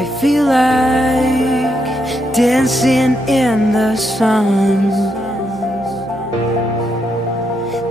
I feel like dancing in the sun.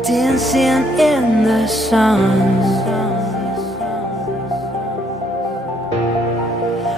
Dancing in the sun.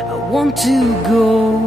I want to go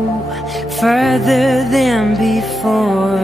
further than before.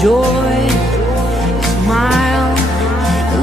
Enjoy, smile,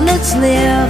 let's live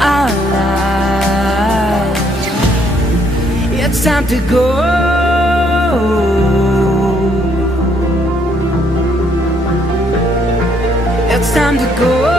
our lives. It's time to go. It's time to go.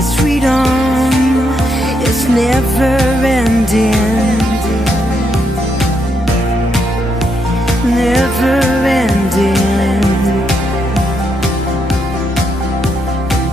This freedom is never ending. Never ending.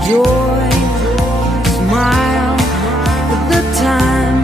Joy, smile, the time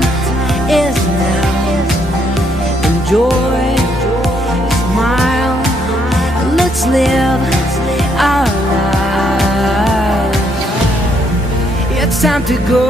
is now. Enjoy, time to go.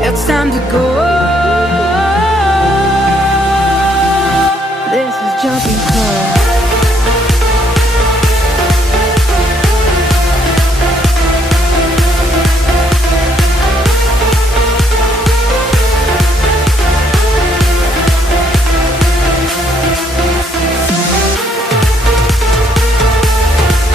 It's time to go.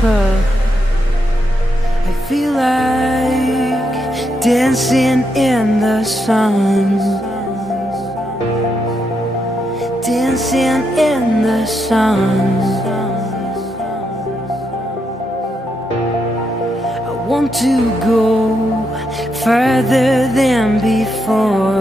Club. I feel like dancing in the sun. Dancing in the sun. I want to go further than before.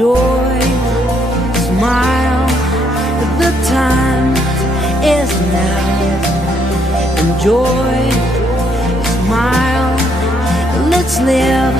Enjoy, smile, the time is now. Enjoy, smile, let's live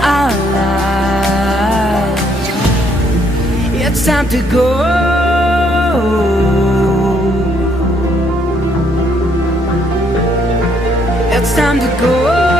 our lives. It's time to go. It's time to go.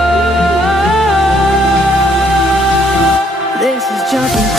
This is Jumping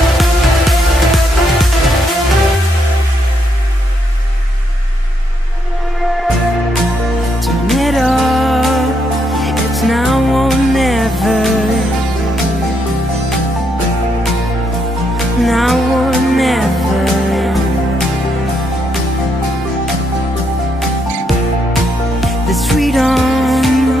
freedom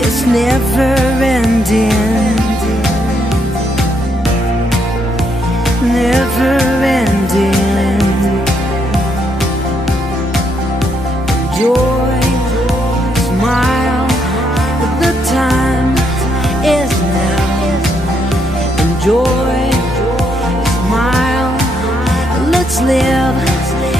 is never ending.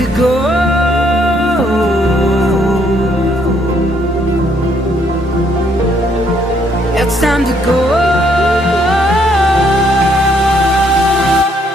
To go. It's time to go.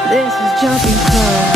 This is Jumping Club.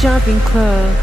Jumping Club.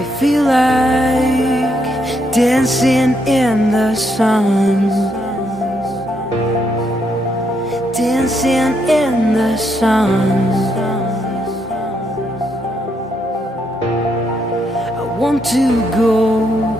I feel like dancing in the sun. Dancing in the sun. I want to go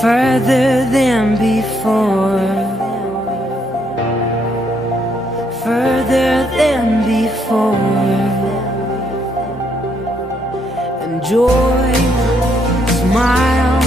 further than before. Further than before enjoy, smile.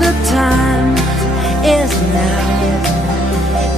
The time is now.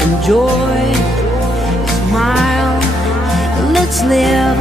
Enjoy, smile. Let's live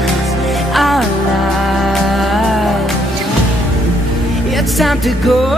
our lives. It's time to go.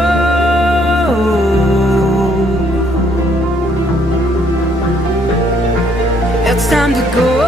It's time to go.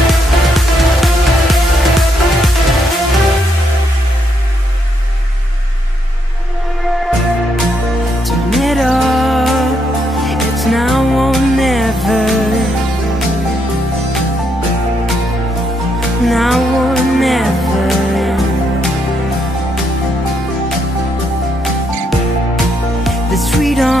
This freedom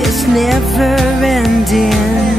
is never ending.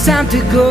It's time to go.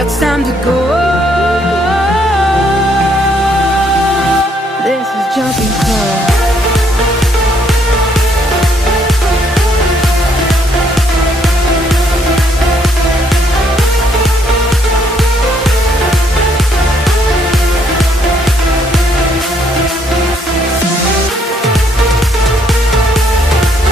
It's time to go. This is Jumping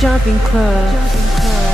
Club. Jumping Club.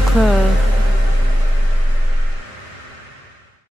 Club.